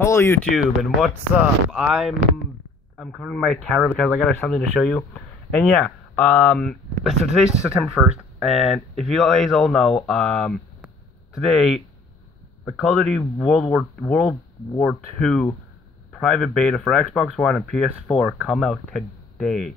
Hello YouTube and what's up? I'm I'm covering my camera because I got something to show you. And yeah, um so today's September 1st and if you guys all know, um today the Call of Duty World War World War II private beta for Xbox One and PS4 come out today.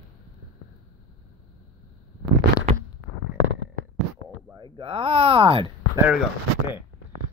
Oh my god. There we go. Okay.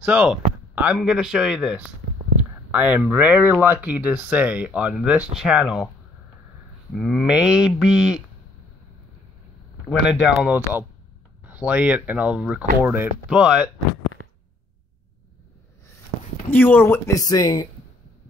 So, I'm going to show you this. I am very lucky to say on this channel, maybe when it downloads, I'll play it and I'll record it, but you are witnessing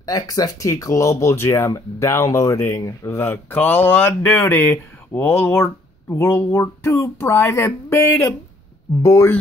XFT Global Jam downloading the Call of Duty World War World War II private beta, boy.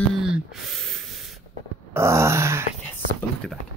Ah, uh, yes, but look at that.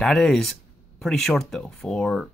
That is pretty short though for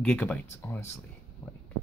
gigabytes, honestly. Like,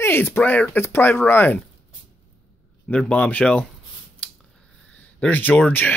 hey, it's Private, it's Private Ryan. There's Bombshell. There's George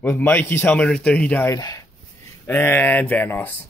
with Mikey's helmet right there. He died, and Vanoss.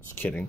Just kidding.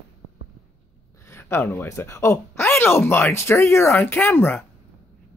I don't know why I said. Oh, hello, monster! You're on camera.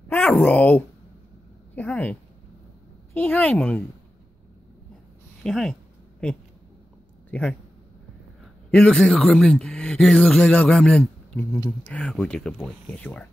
Hello. Say hi. Say hi, Monkey. Say hi. Hey. Say hi. He looks like a gremlin. He looks like a gremlin. oh, you're a good boy. Yes, you are.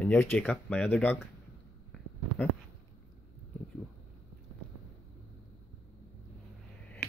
And there's Jacob, my other dog. Huh? Thank you.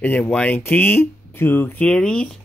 And then one kitty, two kitties.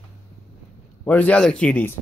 Where's the other kitties?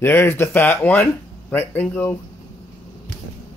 There's the fat one. Right, Ringo?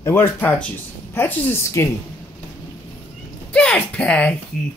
And where's Patches? Patches is skinny. There's Patchy.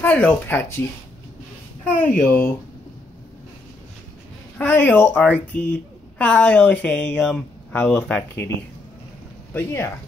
Hello, Patchy. Hello. Hello, Archie. Hello, Sam. Hello, Fat Kitty. But yeah.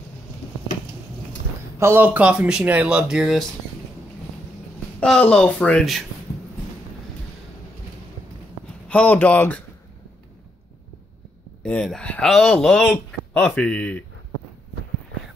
Hello, coffee machine I love dearness. Hello, fridge. Hello, dog. And hello, coffee.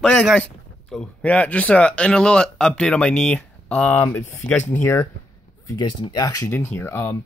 But yeah, guys. Oh, yeah, just uh, and a little update on my knee. Um, if you guys didn't hear, if you guys didn't actually didn't hear, um,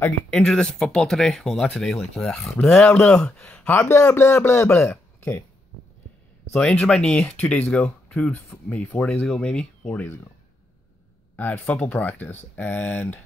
I injured this football today. Well, not today, like blah blah blah blah blah blah blah. Okay, so I injured my knee two days ago, two maybe four days ago, maybe four days ago, at football practice, and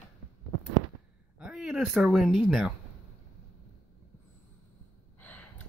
I gotta start wearing these now.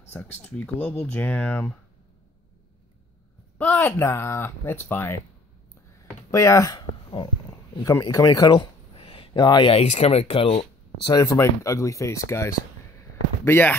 Sucks to be global jam. But nah, it's fine. But yeah, oh, you coming? You coming to cuddle? Oh yeah, he's coming to cuddle. Sorry for my ugly face, guys. But yeah,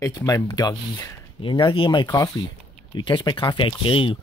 it's my doggy. You're knocking my coffee. You touch my coffee, I kill you.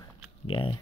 Yeah.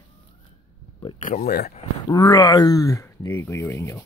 But come here. Roar. There you go, you angel.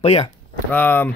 But yeah, um,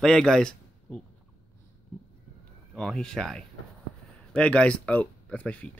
but yeah, guys. Oh, he's shy. But yeah, guys. Oh, that's my feet.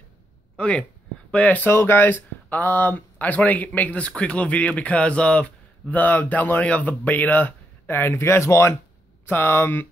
Okay. But yeah, so guys, um, I just want to make this quick little video because of the downloading of the beta. And if you guys want some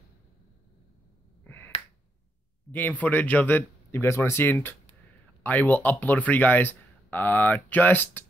game footage of it, if you guys want to see it, I will upload it for you guys. Uh, just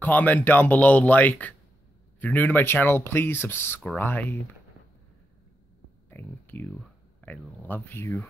comment down below, like. If you're new to my channel, please subscribe. Thank you. I love you.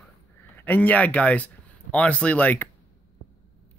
And yeah, guys, honestly, like,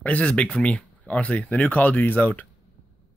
this is big for me. Honestly, the new Call of Duty is out.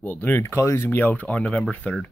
Well, the new Call of Duty is gonna be out on November 3rd.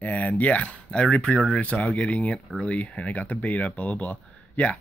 And yeah, I already pre-ordered it, so I'm getting it early, and I got the beta, blah blah blah. Yeah,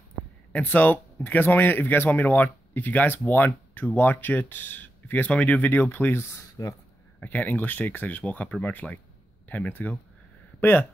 and so if you guys want me, if you guys want me to watch, if you guys want to watch it, if you guys want me to do a video, please. I can't English today because I just woke up pretty much like 10 minutes ago. But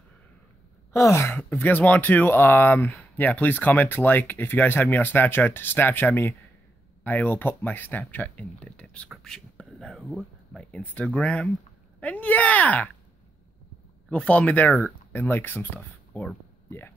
yeah, if you guys want to, um, yeah, please comment, like. If you guys have me on Snapchat, Snapchat me. I will put my Snapchat in the description below. My Instagram. And yeah! Go follow me there and like some stuff. Or, yeah.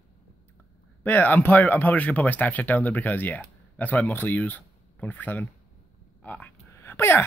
But yeah, I'm probably, I'm probably just gonna put my Snapchat down there because, yeah, that's what I mostly use 24 7. Ah. But yeah.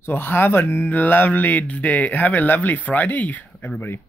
So have a lovely day. Have a lovely Friday, everybody.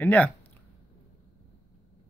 And yeah.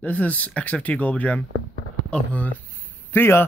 This is XFT Global Gem. Uh, see ya.